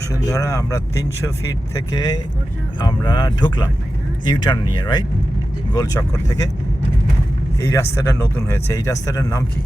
বসুন্ধরা আমরা তিনশো ফিট থেকে আমরা ঢুকলাম। ইউটার্ন নিয়ে রাইট গোল চক্কর থেকে। এই রাস্তাটা নতুন হয়েছে। এই রাস্তাটার নাম কি?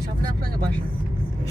সামনে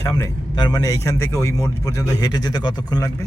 সামনে? তার মানে এইখান থেকে ওই মোড় পর্যন্ত হেঁটে যেতে কতক্ষণ লাগবে?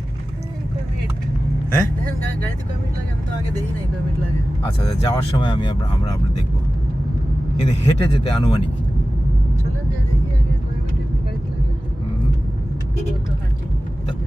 হ্যাঁ? আচ্ছা আচ্ছা যাওয়ার সময় আমি আমরা আমরা আমরা দেখব। কিন্তু হেঁটে যেতে আনুমানিক।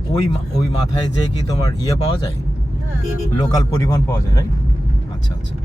ওই ওই মাথায় যে কি তোমার ইয়ে পাওয়া যায়? হ্যাঁ। লোকাল পরিবহন পাওয়া যায় রাইট আচ্ছা আচ্ছা।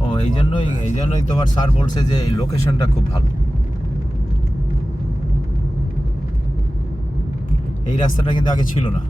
ও এই জন্যই এই জন্যই তোমার স্যার বলছে যে এই লোকেশনটা খুব ভালো। এই রাস্তাটা কিন্তু আগে ছিল না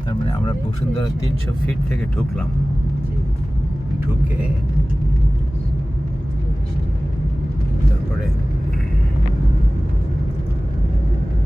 তার মানে আমরা বসুন্ধরা তিনশো ফিট থেকে ঢুকলাম। ঢুকে তারপরে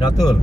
রাতুল,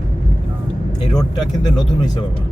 এই রোডটা কিন্তু নতুন হয়েছে বাবা।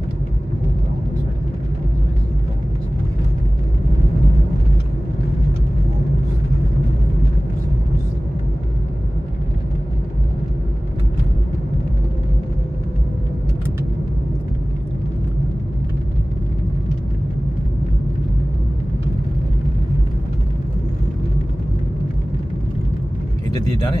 এটা দিয়ে ডানে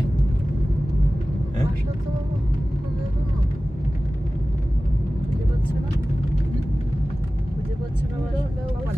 হ্যাঁ।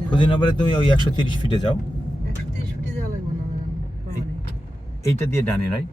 খুঁজে না তুমি ওই একশো তিরিশ ফিটে যাও 130 ফিটে যাওয়া লাগবে না বাবা এই- নেই। এইটা দিয়ে ডানে যে এটা।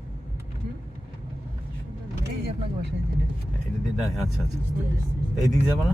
দিয়ে ডানে আচ্ছা আচ্ছা এই দিক যাব না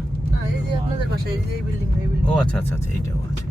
ও আচ্ছা আচ্ছা আচ্ছা এইটাও আচ্ছা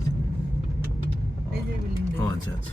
ও আচ্ছা আচ্ছা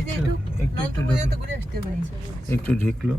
একটু একটু একটু নালটু একটু পর্যন্ত ঢুকলো ঘুরে আসতে পারি একটু ঢুকলো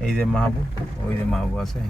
এই যে মাহবুব ওই যে মাহবুব আছে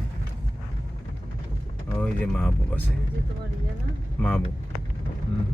ওই যে মাহবুব আছে তোমার ইয়ে না মাহবুব হুম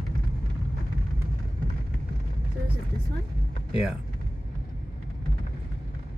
So is it this one? Yeah.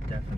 Definitely.